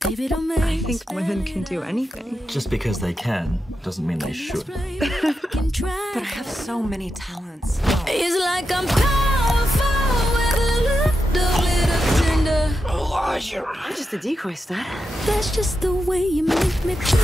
Baby, don't make I think women can do anything. Just because they can doesn't mean they should. But I have so many talents. Oh. It's like I'm powerful with a little bit of tender. I'm just a decoy stud. That's just the way you make me feel.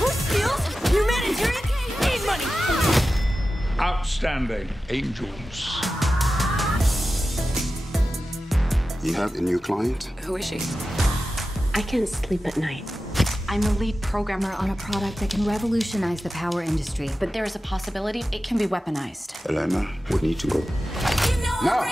Who steals humanitarian aid money? Outstanding angels. You have a new client? Who is she? I can't sleep at night. I'm the lead programmer on a product that can revolutionize the power industry, but there is a possibility it can be weaponized. Elena, we need to go. No!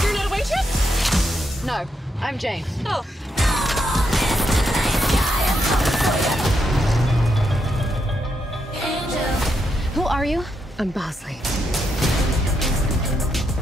You're not a waitress? No, I'm Jane. Oh. Who are you? I'm Bosley.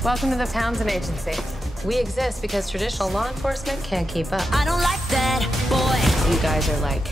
Welcome to the Townsend Agency. We exist because traditional law enforcement can't keep up. I don't like that, boy. You guys are like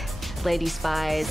lady spies.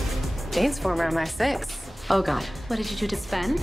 Jane's former MI6. Oh God. What did you do to Sven?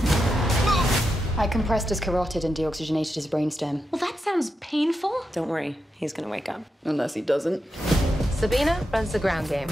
I compressed his carotid and deoxygenated his brainstem. Well, that sounds painful. Don't worry, he's gonna wake up. Unless he doesn't. Sabina runs the ground game.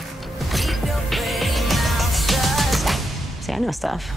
See, I know stuff.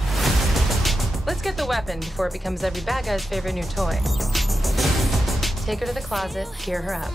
Let's get the weapon before it becomes every bad guy's favorite new toy. Take her to the closet, gear her up.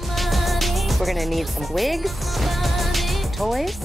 We're gonna need some wigs, toys,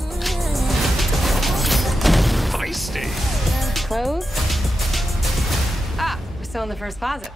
Feisty. clothes. Ah, we're still in the first closet.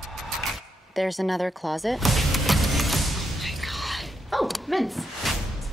There's another closet. Oh, Vince.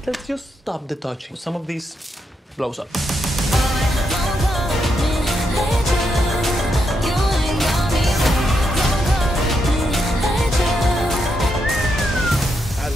Let's just stop the touching. Some of these blows up.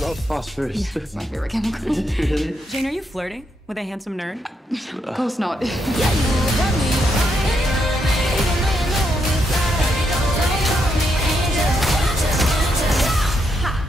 Love phosphorus. It's my favorite chemical. really? Jane, are you flirting with a handsome nerd? of course not.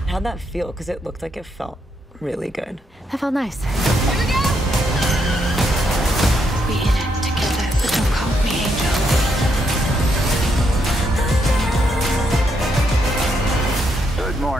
How'd that feel? Because it looked like it felt really good. That felt nice. Here We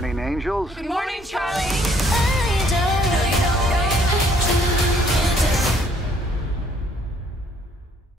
morning, angels. Good morning, Charlie.